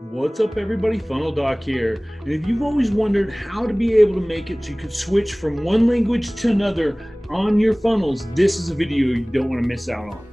What's up, everybody? Funnel Doc here. And if you've always wondered how to be able to make it so you could switch from one language to another on your funnels, this is a video you don't want to miss out on.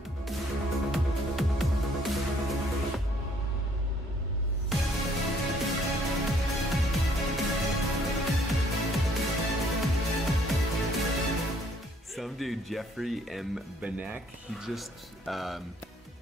Some dude, Jeffrey M. Benek, he just um,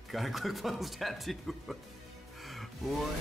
got a ClickFunnels tattoo. What?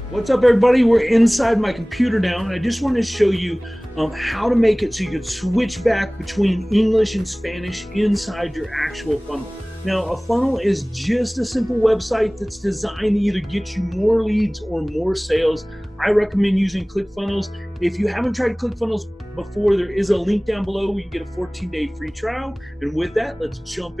What's up, everybody? We're inside my computer now, and I just want to show you um, how to make it so you can switch back between English and Spanish inside your actual funnel. Now, a funnel is just a simple website that's designed to either get you more leads or more sales. I recommend using ClickFunnels. If you haven't tried ClickFunnels before, there is a link down below where you get a 14 day free trial. And with that, let's jump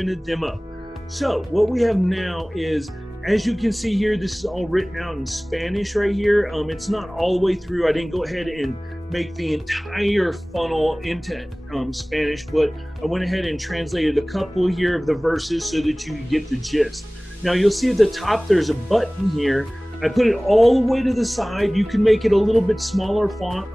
into the demo. So, what we have now is as you can see here, this is all written out in Spanish right here. Um, it's not all the way through. I didn't go ahead and make the entire funnel into um, Spanish, but I went ahead and translated a couple here of the verses so that you get the gist. Now you'll see at the top there's a button here. I put it all the way to the side. You can make it a little bit smaller font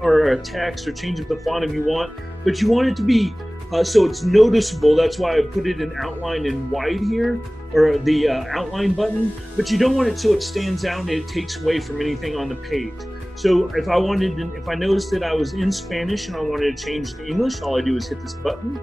or a text or change up the font if you want, but you want it to be uh, so it's noticeable. That's why I put it in outline in white here, or the uh, outline button. But you don't want it so it stands out and it takes away from anything on the page. So if I wanted, to, if I noticed that I was in Spanish and I wanted to change to English, all I do is hit this button,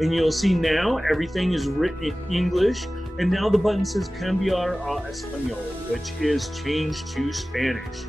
and you'll see now everything is written in English. And now the button says cambiar a español, which is change to Spanish.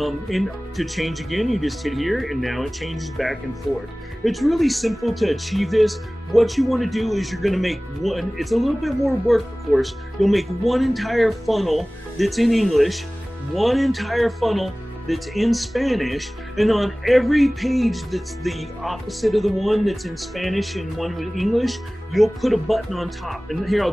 Um, and to change again, you just hit here and now it changes back and forth. It's really simple to achieve this. What you want to do is you're going to make one, it's a little bit more work, of course. You'll make one entire funnel that's in English, one entire funnel that's in Spanish, and on every page that's the opposite of the one that's in Spanish and one with English, you'll put a button on top. And here I'll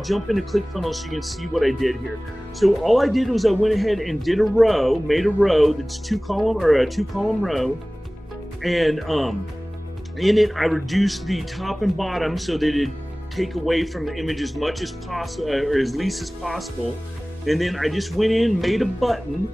jump into ClickFunnels so you can see what I did here. So all I did was I went ahead and did a row, made a row that's two column or a two column row, and um, in it I reduced the top and bottom so that it take away from the image as much as possible or as least as possible. And then I just went in, made a button,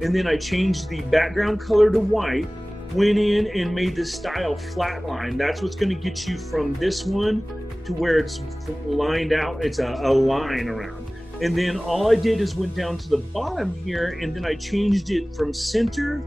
and then I changed the background color to white, went in and made the style flat line. That's what's going to get you from this one to where it's lined out. It's a, a line around. And then all I did is went down to the bottom here and then I changed it from center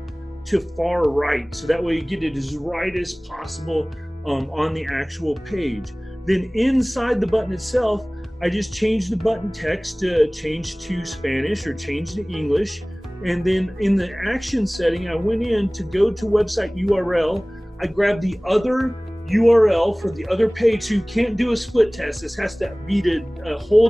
to far right. So that way you get it as right as possible um, on the actual page. Then inside the button itself, I just changed the button text to change to Spanish or change to English. And then in the action setting, I went in to go to website URL. I grabbed the other URL for the other page. So you can't do a split test. This has to be to a whole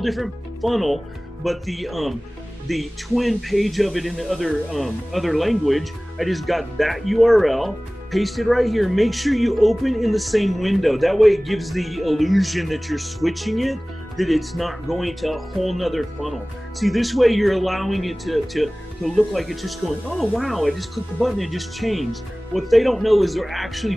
different funnel, but the um, the twin page of it in the other um, other language. I just got that URL, pasted right here. Make sure you open in the same window. That way it gives the illusion that you're switching it that it's not going to a whole nother funnel. See, this way you're allowing it to, to, to look like it's just going, oh, wow, I just clicked the button, it just changed. What they don't know is they're actually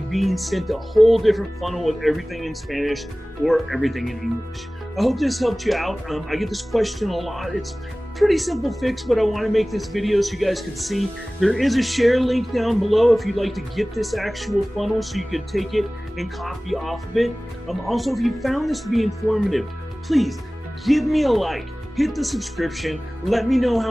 being sent a whole different funnel with everything in Spanish or everything in English. I hope this helped you out. Um, I get this question a lot. It's pretty simple fix, but I want to make this video so you guys can see. There is a share link down below if you'd like to get this actual funnel so you could take it and copy off of it. Um, also, if you found this to be informative, please give me a like, hit the subscription, let me know how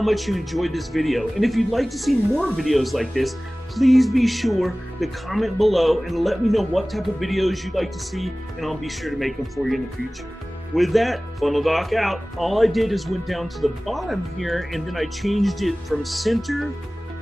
much you enjoyed this video. And if you'd like to see more videos like this, please be sure to comment below and let me know what type of videos you'd like to see, and I'll be sure to make them for you in the future. With that, Funnel Doc out. All I did is went down to the bottom here and then I changed it from center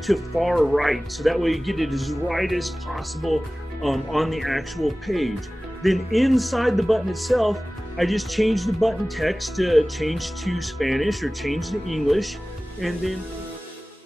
to far right. So that way you get it as right as possible um, on the actual page. Then inside the button itself, I just change the button text to change to Spanish or change to English. And then